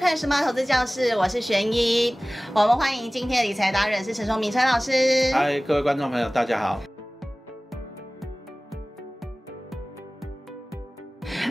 看《什么投资教室》，我是玄一。我们欢迎今天的理财达人是陈崇明陈老师。嗨，各位观众朋友，大家好。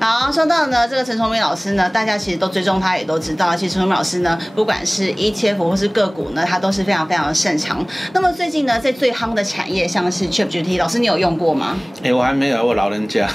好，说到呢，这个陈崇明老师呢，大家其实都追踪他，也都知道，其实陈崇明老师呢，不管是 ETF 或是个股呢，他都是非常非常的擅长。那么最近呢，在最夯的产业，像是 ChatGPT，老师你有用过吗？哎，我还没有，我老人家。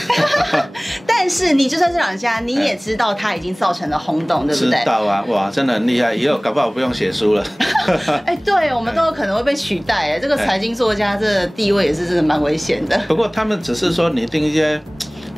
但是你就算是老人家，你也知道它已经造成了轰动，对不对？知道啊，哇，真的很厉害，以后搞不好不用写书了。哎，对，我们都有可能会被取代。哎，这个财经作家这地位也是真的蛮危险的。不过他们只是说你定一些。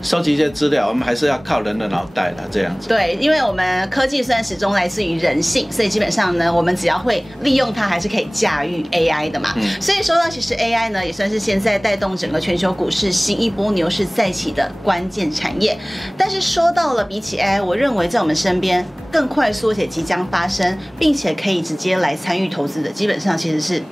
收集一些资料，我们还是要靠人的脑袋的这样子。对，因为我们科技虽然始终来自于人性，所以基本上呢，我们只要会利用它，还是可以驾驭 AI 的嘛。嗯所以说到其实 AI 呢，也算是现在带动整个全球股市新一波牛市再起的关键产业。但是说到了比起 AI，我认为在我们身边更快速且即将发生，并且可以直接来参与投资的，基本上其实是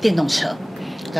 电动车。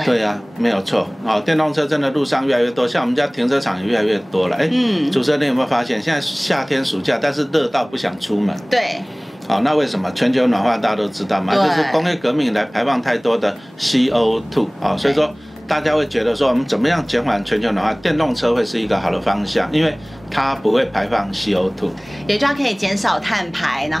对呀，没有错。哦，电动车真的路上越来越多，像我们家停车场也越来越多了。哎，主持人你有没有发现，现在夏天暑假，但是热到不想出门。对。好，那为什么全球暖化大家都知道嘛？就是工业革命来排放太多的 CO2 啊，所以说大家会觉得说，我们怎么样减缓全球暖化？电动车会是一个好的方向，因为。它不会排放 CO2，也就它可以减少碳排，然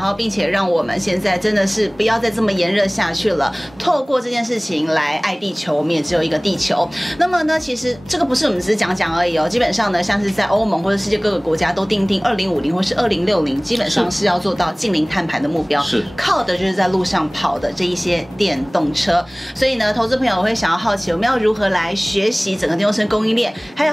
后并且让我们现在真的是不要再这么炎热下去了。透过这件事情来爱地球，我们也只有一个地球。那么呢，其实这个不是我们只是讲讲而已哦。基本上呢，像是在欧盟或者世界各个国家都定定二零五零或是二零六零，基本上是要做到近零碳排的目标。是靠的就是在路上跑的这一些电动车。所以呢，投资朋友会想要好奇，我们要如何来学习整个电动车供应链？还有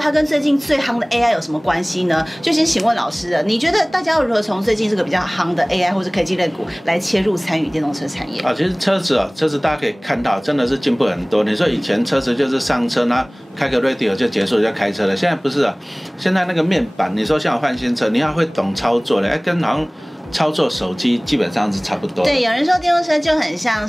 它跟最近最夯的 AI 有什么关系呢？就先请问老师了，你觉得大家要如何从最近这个比较夯的 AI 或者科技类股来切入参与电动车产业啊？其实车子啊，车子大家可以看到，真的是进步很多。你说以前车子就是上车，那开个 radio 就结束就开车了，现在不是啊，现在那个面板，你说像换新车，你要会懂操作的，哎，跟好像。操作手机基本上是差不多。对，有人说电动车就很像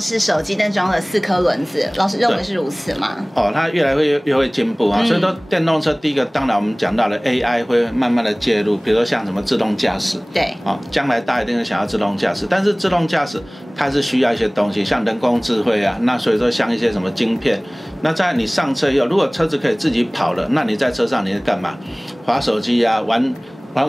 是手机，但装了四颗轮子。老师认为是如此吗？哦，它越来越越会进步啊。所以说，电动车第一个，当然我们讲到了 AI 会慢慢的介入，比如说像什么自动驾驶。对。哦，将来大家一定是想要自动驾驶，但是自动驾驶它是需要一些东西，像人工智慧啊。那所以说，像一些什么晶片。那在你上车以后，如果车子可以自己跑了，那你在车上你是干嘛？滑手机啊，玩。玩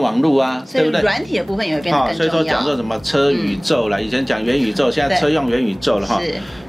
网络啊，对不对？软体的部分也会变得更重要。所以说讲说什么车宇宙了，以前讲元宇宙，现在车用元宇宙了哈。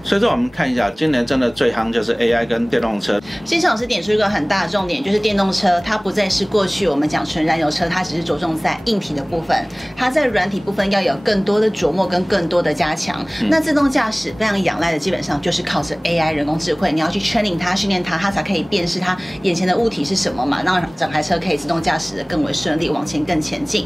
所以说，我们看一下，今年真的最夯就是 AI 跟电动车。先生老师点出一个很大的重点，就是电动车它不再是过去我们讲纯燃油车，它只是着重在硬体的部分，它在软体部分要有更多的琢磨跟更多的加强。那自动驾驶非常仰赖的，基本上就是靠着 AI 人工智慧，你要去 training 它，训练它，它才可以辨识它眼前的物体是什么嘛，让整台车可以自动驾驶的更为顺利，往前更前进。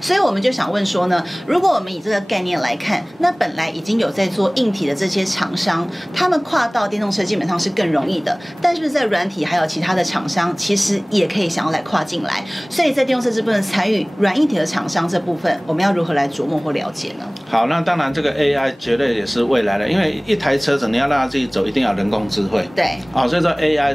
所以我们就想问说呢，如果我们以这个概念来看，那本来已经有在做硬体的这些厂商。他们跨到电动车基本上是更容易的，但是在软体还有其他的厂商，其实也可以想要来跨进来。所以在电动车这部分参与软硬体的厂商这部分，我们要如何来琢磨或了解呢？好，那当然这个 AI 绝对也是未来的，因为一台车子你要让它自己走，一定要人工智慧。对，好，所以说 AI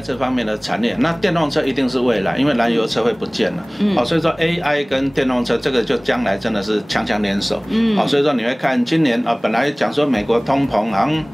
这方面的产业，那电动车一定是未来，因为燃油车会不见了。嗯，好，所以说 AI 跟电动车这个就将来真的是强强联手。嗯，好，所以说你会看今年啊，本来讲说美国通膨，好像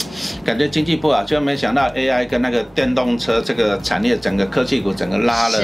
感觉。经济不好，就没想到 AI 跟那个电动车这个产业，整个科技股整个拉了，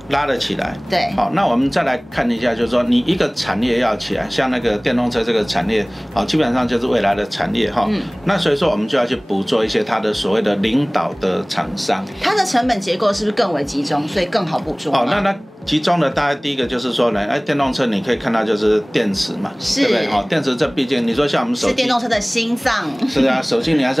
拉了起来。对，好，那我们再来看一下，就是说你一个产业要起来，像那个电动车这个产业，好，基本上就是未来的产业哈。嗯。那所以说，我们就要去捕捉一些它的所谓的领导的厂商。它的成本结构是不是更为集中，所以更好捕捉？好，那那。集中的，大概第一个就是说呢，哎，电动车你可以看到就是电池嘛，对不对？哈，电池这毕竟你说像我们手机是电动车的心脏，是啊，手机你还是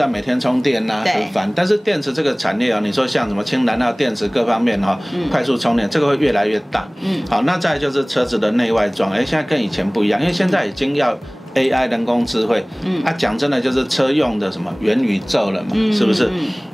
要每天充电呐，很烦。但是电池这个产业啊，你说像什么氢燃料电池各方面哈，快速充电这个会越来越大。嗯，好，那再就是车子的内外装，哎，现在跟以前不一样，因为现在已经要 AI 人工智慧，嗯，它讲真的就是车用的什么元宇宙了嘛，是不是？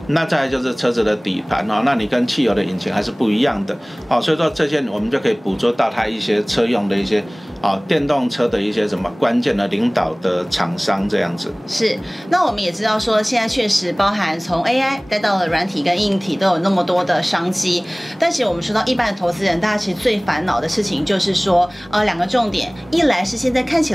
那再来就是车子的底盘哦，那你跟汽油的引擎还是不一样的哦，所以说这些我们就可以捕捉到它一些车用的一些。啊，电动车的一些什么关键的领导的厂商这样子是。那我们也知道说，现在确实包含从 AI 带到了软体跟硬体都有那么多的商机。但是我们说到一般的投资人，大家其实最烦恼的事情就是说，呃，两个重点，一来是现在看起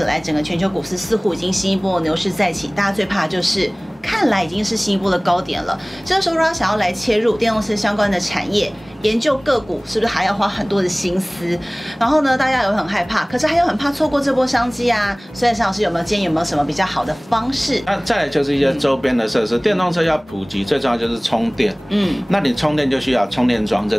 来整个全球股市似乎已经新一波牛市再起，大家最怕就是看来已经是新一波的高点了。这个时候如果想要来切入电动车相关的产业。研究个股是不是还要花很多的心思？然后呢，大家有很害怕，可是还有很怕错过这波商机啊。所以，沈老师有没有建议？有没有什么比较好的方式？那再来就是一些周边的设施，电动车要普及，最重要就是充电。嗯，那你充电就需要充电桩，这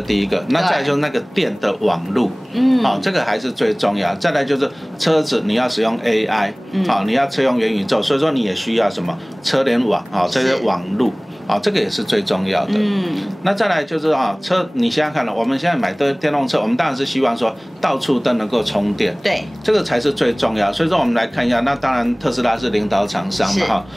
第一个。那再来就是那个电的网路。嗯，好，这个还是最重要。再来就是车子你要使用 AI，好，你要车用元宇宙，所以说你也需要什么车联网，好，这些网路。啊，这个也是最重要的。嗯，那再来就是啊，车，你现在看了，我们现在买的电动车，我们当然是希望说到处都能够充电。对，这个才是最重要。所以说，我们来看一下，那当然特斯拉是领导厂商嘛，哈。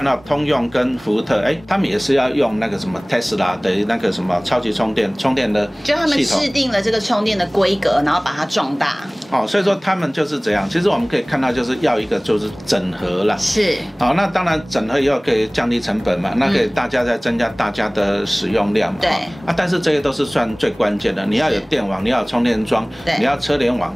那通用跟福特，哎，他们也是要用那个什么 Tesla 的那个什么超级充电充电的就他们制定了这个充电的规格，然后把它壮大。哦，所以说他们就是这样。其实我们可以看到，就是要一个就是整合了。是。好，那当然整合以后可以降低成本嘛，那可以大家在增加大家的使用量嘛。对。啊，但是这些都是算最关键的，你要有电网，你要有充电桩，你要车联网，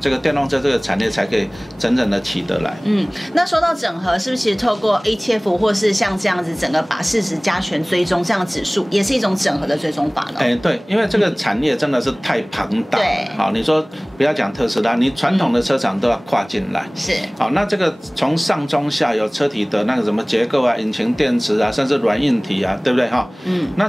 这个电动车这个产业才可以真正的起得来。嗯，那说到整合，是不是其实透过 ATF 或是像这样子整个把市值加权追踪这样指数，也是一种整合的追踪法呢？哎，对，因为这个产业真的是太庞大。对。好，你说不要讲特斯拉，你传统的车厂。都要跨进来，是好。那这个从上中下有车体的那个什么结构啊，引擎电池啊，甚至软硬体啊，对不对哈？嗯。那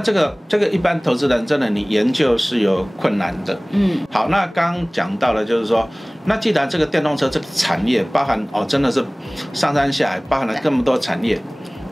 这个这个一般投资人真的你研究是有困难的。嗯。好，那刚讲到了，就是说，那既然这个电动车这个产业包含哦，真的是上山下海，包含了这么多产业。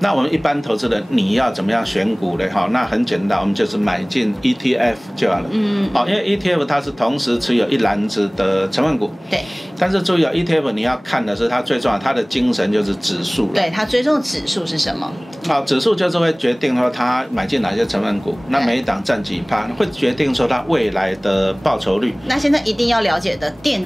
那我们一般投资人，你要怎么样选股呢？哈，那很简单，我们就是买进 ETF 就好了。嗯。好，因为 ETF 它是同时持有一篮子的成分股。对。但是注意啊，ETF 你要看的是它最重要，它的精神就是指数。对，它追踪的指数是什么？好，指数就是会决定说它买进哪些成分股，那每一档占几趴，会决定说它未来的报酬率。那现在一定要了解的电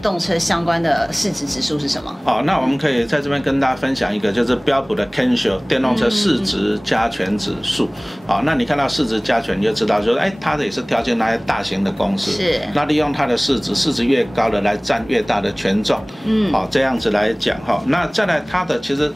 动车相关的市值指数是什么？好，那我们可以在这边跟大家分享一个，就是标普的 Kensho 电动车市值加权指数。好，那你看到市值加权，你就知道，就是哎，它的也是挑选那些大型的公司。是。那利用它的市值，市值越高的来占越大的权重。嗯。好，这样子来讲哈，那再来它的其实。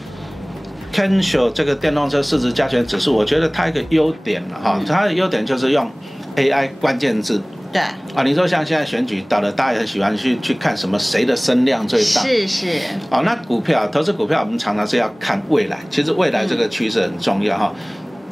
Kensho 这个电动车市值加权指数，我觉得它一个优点了哈，它的优点就是用 AI 关键字。对。啊，你说像现在选举到了，大家也很喜欢去去看什么谁的声量最大。是是。啊，那股票投资股票，我们常常是要看未来，其实未来这个趋势很重要哈。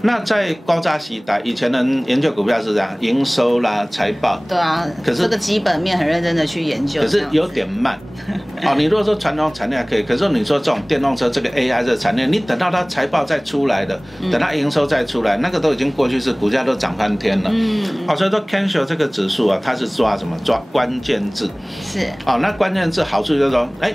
那在高扎时代，以前人研究股票是这样，营收啦、财报。对啊。可是这个基本面很认真的去研究。可是有点慢。哦，你如果说传统产业还可以，可是你说这种电动车这个 AI 这产业，你等到它财报再出来的，等它营收再出来，那个都已经过去式，股价都涨翻天了。嗯。好，所以说 Kensho 这个指数啊，它是抓什么？抓关键字。是。哦，那关键字好处就是说，哎，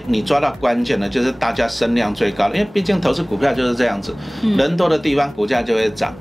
你抓到关键的，就是大家声量最高的，因为毕竟投资股票就是这样子，人多的地方股价就会涨。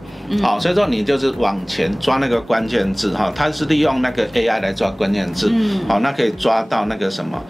好，所以说你就是往前抓那个关键字哈，它是利用那个 AI 来抓关键字。嗯。好，那可以抓到那个什么？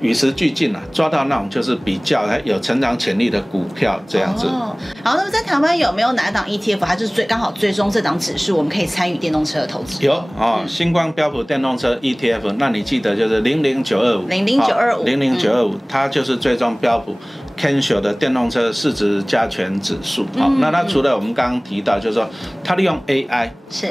与时俱进啊，抓到那种就是比较还有成长潜力的股票这样子。哦，好，那么在台湾有没有哪档 ETF，还是最刚好追踪这档指数，我们可以参与电动车的投资？有啊，星光标普电动车 ETF，那你记得就是零零九二五，零零九二五，零零九二五，它就是追踪标普 Kensho 的电动车市值加权指数。好，那它除了我们刚刚提到，就是说它利用 AI 是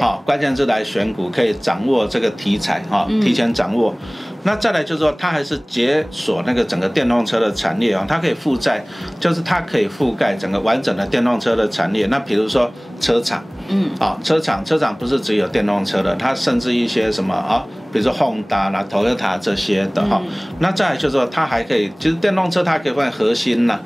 好关键字来选股，可以掌握这个题材哈，提前掌握。那再来就是说，它还是解锁那个整个电动车的产业啊，它可以负债，就是它可以覆盖整个完整的电动车的产业。那比如说车厂，嗯，啊，车厂车厂不是只有电动车的，它甚至一些什么啊，比如说 Honda 啦、Toyota 这些的哈。那再来就是说，它还可以，其实电动车它可以放核心呐，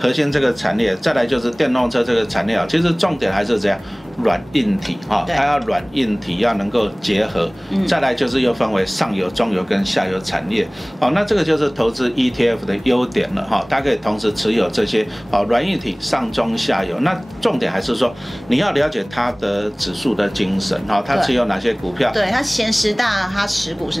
核心这个产业。再来就是电动车这个产业啊，其实重点还是这样。软硬体哈，它要软硬体要能够结合，再来就是又分为上游、中游跟下游产业，哦，那这个就是投资 ETF 的优点了哈，它可以同时持有这些哦软硬体上中下游，那重点还是说你要了解它的指数的精神哈，它持有哪些股票？对，它前十大它持股是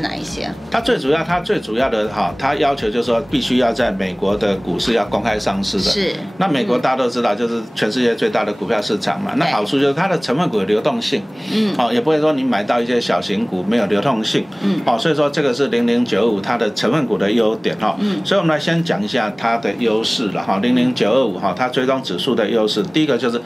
哪一些？它最主要，它最主要的哈，它要求就是说必须要在美国的股市要公开上市的，是。那美国大家都知道，就是全世界最大的股票市场嘛，那好处就是它的成分股的流动性，嗯，好，也不会说你买到一些小型股没有流动性，嗯，好，所以说这个是零零九五它的成分股的优点哈，嗯，所以我们来先讲一下它的优势了哈，零零九二五哈，它追踪指数的优势，第一个就是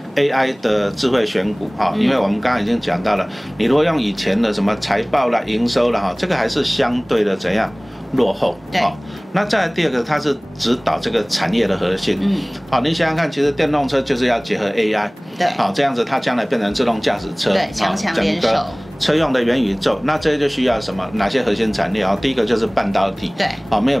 AI 的智慧选股哈，因为我们刚刚已经讲到了，你如果用以前的什么财报啦、营收了哈，这个还是相对的怎样？落后，好，那再第二个，它是指导这个产业的核心，嗯，好，你想想看，其实电动车就是要结合 AI，对，好，这样子它将来变成自动驾驶车，对，强强联手。车用的元宇宙，那这些就需要什么？哪些核心产业啊？第一个就是半导体，对，好，没有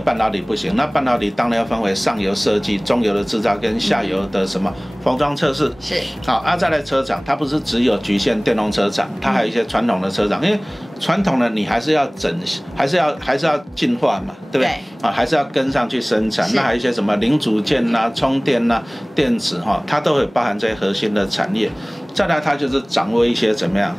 半导体不行。那半导体当然要分为上游设计、中游的制造跟下游的什么封装测试。是，好，啊，再来车厂，它不是只有局限电动车厂，它还有一些传统的车厂，因为传统的你还是要整，还是要还是要进化嘛，对不对？啊，还是要跟上去生产。那还有一些什么零组件呐、充电呐、电子哈，它都会包含这些核心的产业。再来，它就是掌握一些怎么样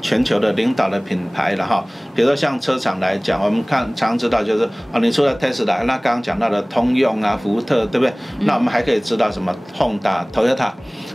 全球的领导的品牌了哈。比如说像车厂来讲，我们看常知道就是啊，你除了 Tesla，那刚刚讲到的通用啊、福特，对不对？那我们还可以知道什么 Honda、Toyota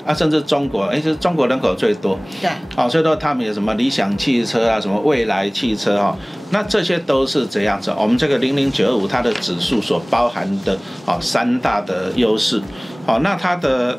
啊，甚至中国，哎，就是中国人口最多，对，好，所以说他们有什么理想汽车啊，什么未来汽车哈，那这些都是怎样子？我们这个零零九二五它的指数所包含的啊三大的优势，好，那它的。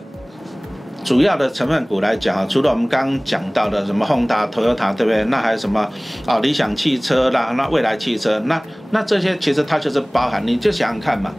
主要的成分股来讲啊，除了我们刚刚讲到的什么宏达、Toyota，对不对？那还有什么啊？理想汽车啦，那未来汽车，那那这些其实它就是包含，你就想想看嘛，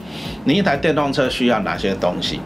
你一台电动车需要哪些东西？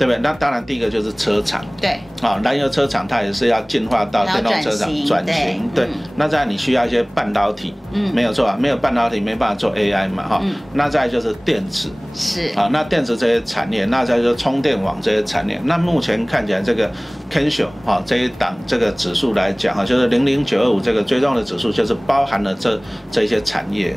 对不对？那当然，第一个就是车厂。对。啊，燃油车厂它也是要进化到电动车厂转型。对。那在你需要一些半导体。嗯。没有错啊，没有半导体没办法做 AI 嘛，哈。嗯。那再就是电池。是。啊，那电池这些产业，那再就是充电网这些产业，那目前看起来这个 Kensho 哈这一档这个指数来讲哈，就是零零九二五这个追踪的指数，就是包含了这这些产业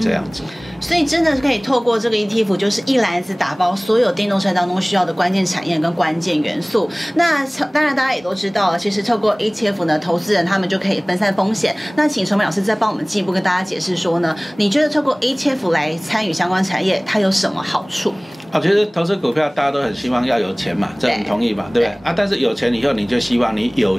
这样子。所以真的是可以透过这个 ETF，就是一篮子打包所有电动车当中需要的关键产业跟关键元素。那当然大家也都知道，其实透过 ETF 呢，投资人他们就可以分散风险。那请陈明老师再帮我们进一步跟大家解释说呢，你觉得透过 ETF 来参与相关产业，它有什么好处？啊，其实投资股票大家都很希望要有钱嘛，这很同意嘛，对不对？啊，但是有钱以后你就希望你有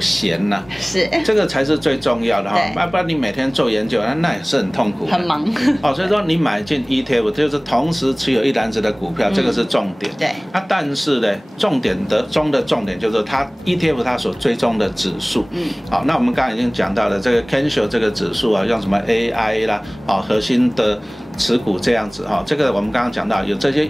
闲呐，是这个才是最重要的哈。要不然你每天做研究，那那也是很痛苦，很忙。哦，所以说你买进 ETF 就是同时持有一篮子的股票，这个是重点。对。啊，但是呢，重点的中的重点就是它 ETF 它所追踪的指数。嗯。好，那我们刚刚已经讲到了这个 Kensho 这个指数啊，用什么 AI 啦，啊，核心的。持股这样子哈，这个我们刚刚讲到有这些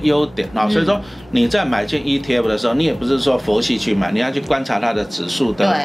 优点啊，所以说你在买进 ETF 的时候，你也不是说佛系去买，你要去观察它的指数的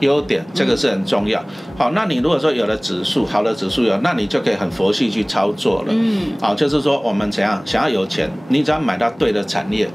优点，这个是很重要。好，那你如果说有了指数，好的指数有，那你就可以很佛系去操作了。嗯，好，就是说我们怎样想要有钱，你只要买到对的产业。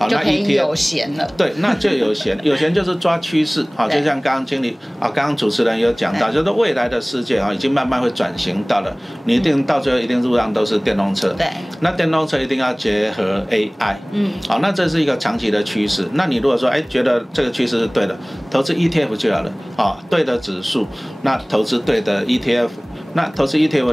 好，那一天有闲了。对，那就有闲，有闲就是抓趋势。好，就像刚刚经理啊，刚刚主持人有讲到，就是未来的世界啊，已经慢慢会转型到了，你一定到最后一定路上都是电动车。对。那电动车一定要结合 AI。嗯。好，那这是一个长期的趋势。那你如果说哎觉得这个趋势是对的，投资 ETF 就好了。好，对的指数，那投资对的 ETF，那投资 ETF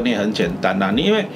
你也很简单呐，你因为。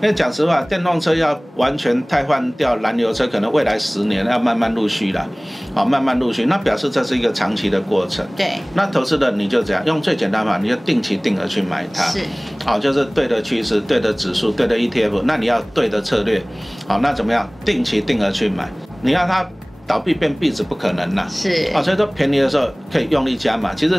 因为讲实话，电动车要完全替换掉燃油车，可能未来十年要慢慢陆续了，好，慢慢陆续，那表示这是一个长期的过程。对。那投资的你就这样，用最简单法，你就定期定额去买它。是。好，就是对的趋势，对的指数，对的 ETF，那你要对的策略。好，那怎么样？定期定额去买，你要它。倒闭变壁纸不可能啦，是啊，所以说便宜的时候可以用力加码。其实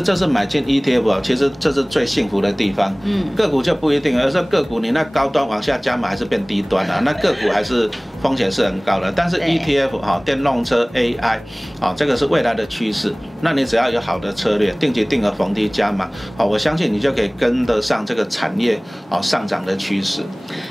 这是买进 ETF，其实这是最幸福的地方。嗯，个股就不一定，而是个股你那高端往下加码还是变低端啊，那个股还是风险是很高的。但是 ETF 哈，电动车 AI 啊，这个是未来的趋势。那你只要有好的策略，定期定额逢低加码，好，我相信你就可以跟得上这个产业啊上涨的趋势。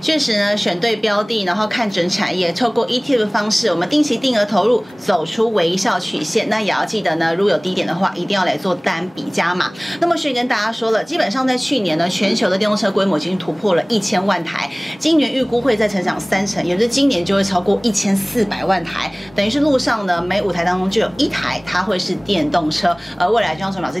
确实呢，选对标的，然后看准产业，透过 ETF 的方式，我们定期定额投入，走出微笑曲线。那也要记得呢，如果有低点的话，一定要来做单笔加码。那么，所以跟大家说了，基本上在去年呢，全球的电动车规模已经突破了一千万台，今年预估会再成长三成，也就是今年就会超过一千四百万台，等于是路上呢每五台当中就有一台它会是电动车。而未来就像陈老师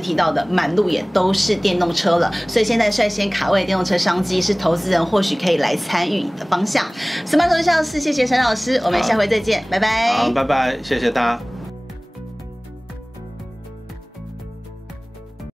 提到的，满路也都是电动车了，所以现在率先卡位电动车商机，是投资人或许可以来参与的方向。smart 头像是谢谢陈老师，我们下回再见，拜拜。好，拜拜，谢谢大家。